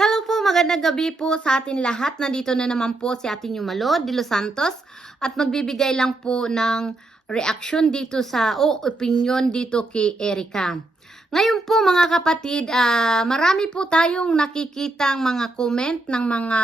Hello po, magandang gabi po sa atin lahat. Nandito na naman po si ating Yumalo de Los Santos at magbibigay lang po ng reaction dito sa o opinion dito kay Erika. Ngayon po mga kapatid, ah, marami po tayong nakikitang mga comment ng mga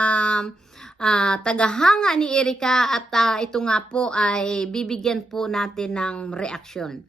ah, tagahanga ni Erika at ah, ito nga po ay bibigyan po natin ng reaction.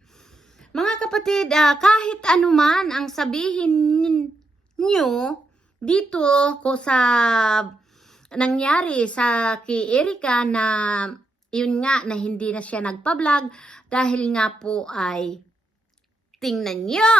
Mga kapatid, ah, kahit anuman ang sabihin nyo dito ko sa nangyari sa kay Erika na yun nga na hindi na siya nagpa-vlog dahil nga po ay tingnan nyo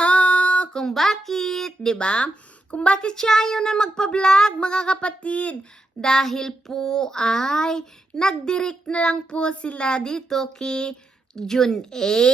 kung bakit, 'di ba? Kung bakit siya ayaw na magpa-vlog, mga kapatid. Dahil po ay nag-direct na lang po sila dito kay Jun A.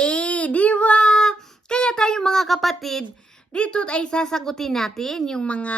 Di ba? Kaya tayo mga kapatid, dito ay sasagutin natin yung mga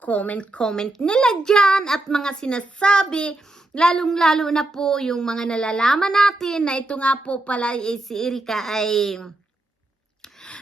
comment-comment nila dyan at mga sinasabi, lalong-lalo na po yung mga nalalaman natin na ito nga po pala ay si Erika ay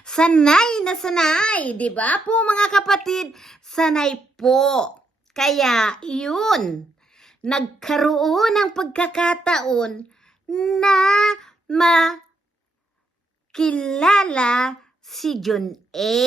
sanay na sanay, ba po mga kapatid? Sanay po. Kaya yun, nagkaroon ng pagkakataon na makilala si John A.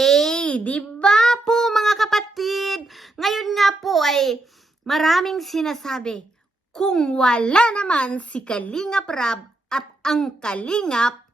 Di ba po mga kapatid? Ngayon nga po ay maraming sinasabi, kung wala naman si Kalingap Rab at ang Kalingap,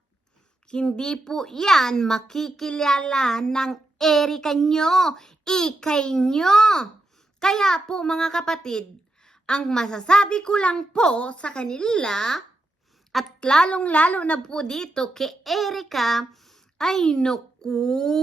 hindi po yan makikilala ng Erika nyo, ikay nyo. Kaya po mga kapatid, ang masasabi ko lang po sa kanila, at lalong-lalo na po dito kay Erika, ay naku,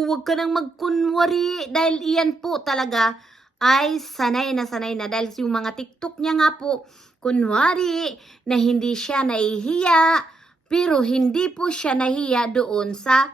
huwag ka nang magkunwari dahil iyan po talaga ay sanay na sanay na dahil yung mga TikTok niya nga po, kunwari na hindi siya nahihiya, pero hindi po siya nahiya doon sa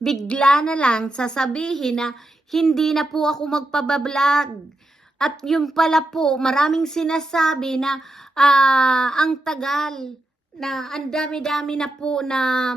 bigla na lang sasabihin na hindi na po ako magpabablog. At yun pala po, maraming sinasabi na ah, ang tagal, na ang dami-dami na po na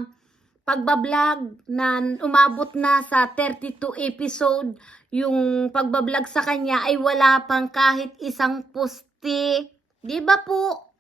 pagbablog na umabot na sa 32 episode yung pagbablog sa kanya ay wala pang kahit isang poste. Di ba po?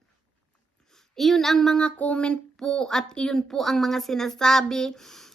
Iyon ang mga comment po at iyon po ang mga sinasabi.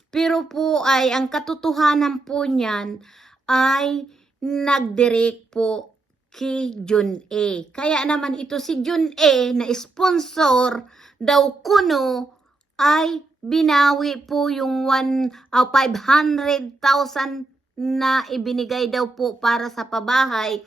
Pero po ay ang katotohanan po niyan ay nagdirect po kay Jun A. Kaya naman ito si Jun A na sponsor daw kuno ay binawi po yung one, ah, 500,000 na ibinigay daw po para sa pabahay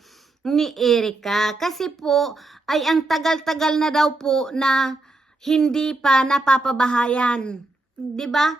ni Erika. Kasi po ay ang tagal-tagal na daw po na hindi pa napapabahayan. 'Di ba?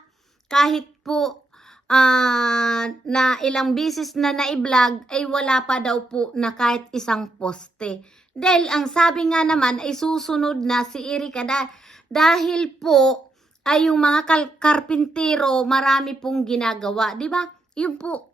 Kahit po ah, na ilang bisis na na-vlog ay wala pa daw po na kahit isang poste. Dahil ang sabi nga naman ay susunod na si Erika da- dahil po ay yung mga kal- karpintero marami pong ginagawa, 'di ba? Yun po.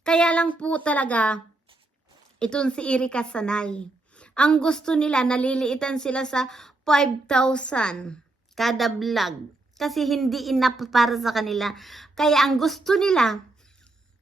Kaya lang po talaga itong si Erika Sanay. Ang gusto nila naliliitan sila sa 5,000 kada vlog kasi hindi enough para sa kanila. Kaya ang gusto nila,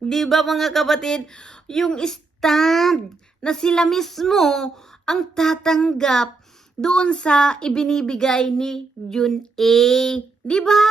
'di ba mga kapatid, yung stand na sila mismo ang tatanggap doon sa ibinibigay ni Jun A. 'Di ba?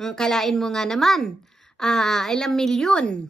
Ang kalain mo nga naman, ah, ilang milyon.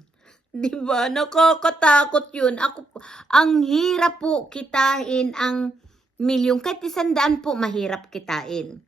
'Di ba? Nakakatakot 'yun. Ako ang hirap po kitain ang milyon kahit isandaan po mahirap kitain.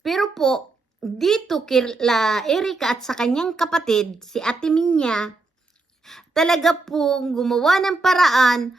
Pero po dito kila Erika at sa kanyang kapatid, si Ate Minya, talaga pong gumawa ng paraan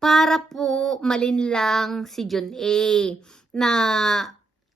para po malinlang si John A. Na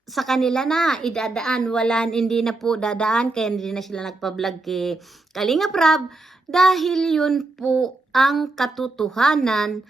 sa kanila na idadaan, wala, hindi na po dadaan, kaya hindi na sila nagpa-vlog kay Kalinga Prab, dahil yun po ang katotohanan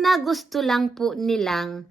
na gusto lang po nilang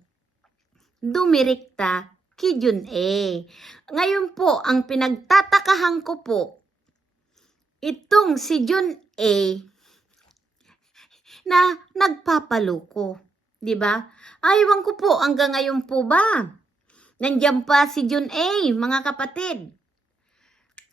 dumirikta kay Jun A. Ngayon po, ang pinagtatakahan ko po, itong si Jun A na nagpapaloko. Di ba? Aywan ko po hanggang ngayon po ba? Nandiyan pa si Jun A, mga kapatid.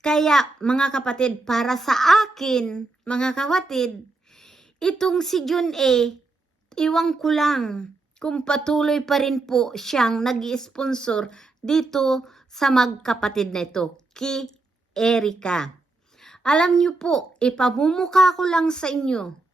Kaya, mga kapatid, para sa akin, mga kapatid, itong si Jun A, iwang ko lang kung patuloy pa rin po siyang nag sponsor dito sa magkapatid na ito, kay Erika. Alam niyo po, ipamumuka ko lang sa inyo.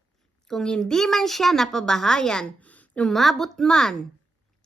Kung hindi man siya napabahayan, umabot man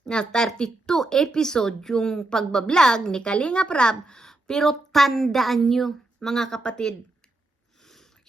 na 32 episode yung pagbablog ni Kalinga Prab, pero tandaan nyo, mga kapatid,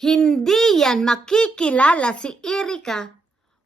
hindi yan makikilala si Erika,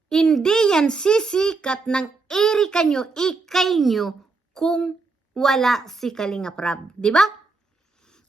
hindi yan sisikat ng Erika nyo, ikay nyo, kung wala si Kalinga Prab. Ba?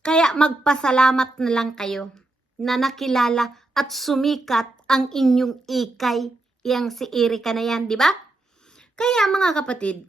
Kaya magpasalamat na lang kayo na nakilala at sumikat ang inyong ikay, yang si Erika na yan, di ba? Kaya mga kapatid,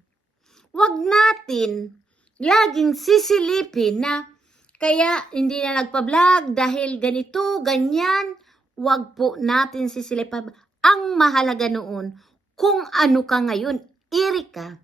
wag natin laging sisilipin na kaya hindi na nagpa-vlog dahil ganito, ganyan. Wag po natin sisilipin. Ang mahalaga noon, kung ano ka ngayon, Erika,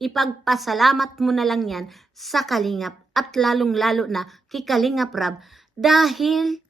ipagpasalamat mo na lang yan sa Kalingap at lalong-lalo na kay Kalingap Rab dahil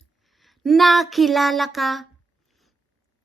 nakilala ka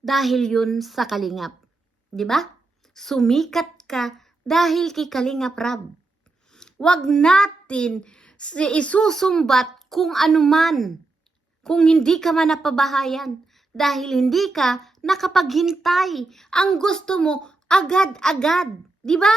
dahil yun sa Kalingap. Di ba? Sumikat ka dahil kay Kalingap Rab. Huwag natin si- isusumbat kung anuman. Kung hindi ka man napabahayan. Dahil hindi ka nakapaghintay. Ang gusto mo, agad-agad. Di ba?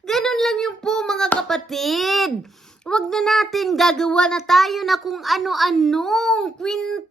Ganun lang yung po mga kapatid. Huwag na natin gagawa na tayo na kung ano-anong kwento.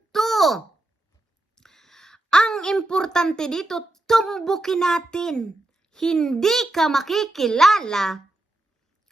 Ang importante dito, tumbukin natin. Hindi ka makikilala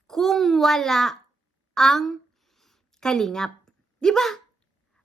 kung wala ang kalingap. Di ba?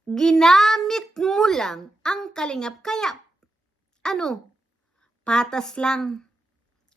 Ginamit mo lang ang kalingap. Kaya, ano, patas lang.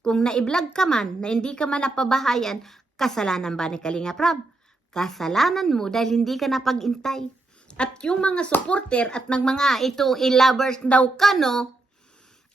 Kung naiblog ka man, na hindi ka man napabahayan, kasalanan ba ni Kalingap Rab? Kasalanan mo dahil hindi ka napag-intay. At yung mga supporter at ng mga ito i-lovers daw ka, no?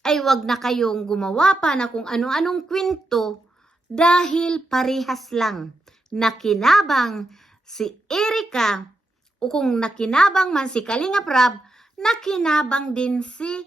Ay wag na kayong gumawa pa na kung ano-anong kwento dahil parehas lang nakinabang si Erika o kung nakinabang man si Kalinga Prab, nakinabang din si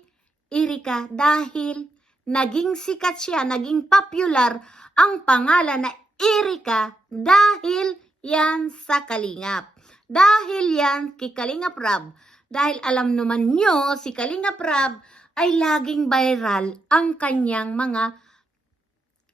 Erika dahil naging sikat siya, naging popular ang pangalan na Erika dahil yan sa Kalingap. Dahil yan kay Kalingap Rab. Dahil alam naman nyo, si Kalingap Rab ay laging viral ang kanyang mga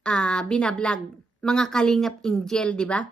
ah binablog, mga Kalingap Angel, di ba?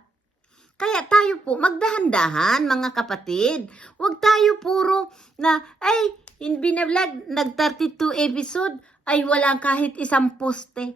Kaya tayo po, magdahan-dahan mga kapatid. Huwag tayo puro na, ay, in binablog, nag-32 episode, ay walang kahit isang poste.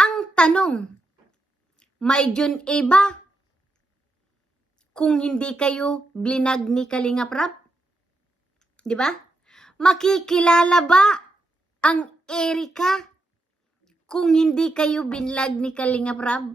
Ang tanong, may Jun A ba? Kung hindi kayo blinag ni Kalinga Prab? Di ba? Makikilala ba ang Erika kung hindi kayo binlag ni Kalinga Prab?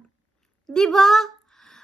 Di ba?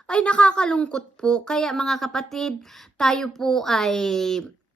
Ay nakakalungkot po. Kaya mga kapatid, tayo po ay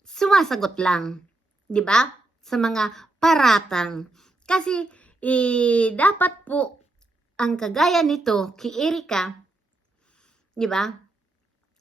sumasagot lang. Di ba? Sa mga paratang. Kasi eh, dapat po ang kagaya nito kay Erika, di ba?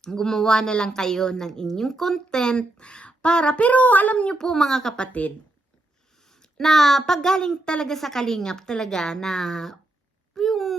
Gumawa na lang kayo ng inyong content para, pero alam niyo po mga kapatid, na paggaling talaga sa kalingap talaga na yung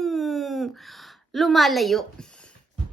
lumalayo,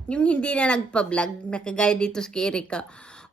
yung hindi na nagpa-vlog, na kagaya dito kay Erika,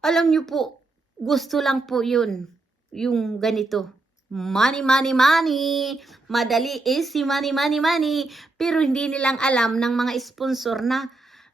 alam niyo po, gusto lang po yun, yung ganito, money, money, money. Madali easy money, money, money. Pero hindi nilang alam ng mga sponsor na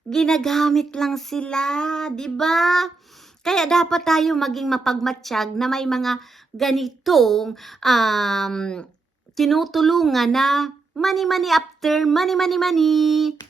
ginagamit lang sila, 'di ba? Kaya dapat tayo maging mapagmatsyag na may mga ganitong um, tinutulungan na money, money after money, money, money.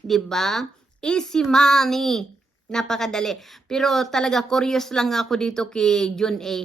'Di ba? Easy money. Napakadali. Pero talaga curious lang ako dito kay Jun A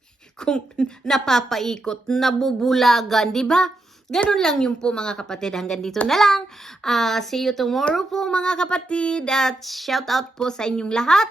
kung napapaikot, nabubulagan, di ba? Ganun lang yung po mga kapatid. Hanggang dito na lang. Ah, see you tomorrow po mga kapatid. At shout out po sa inyong lahat.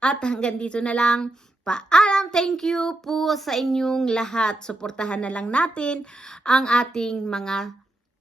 At hanggang dito na lang. Paalam, thank you po sa inyong lahat. Suportahan na lang natin ang ating mga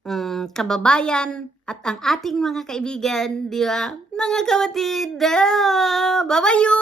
mm, kababayan at ang ating mga kaibigan, di ba? Mga kapatid, ah, bye-bye you!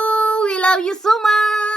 We love you so much!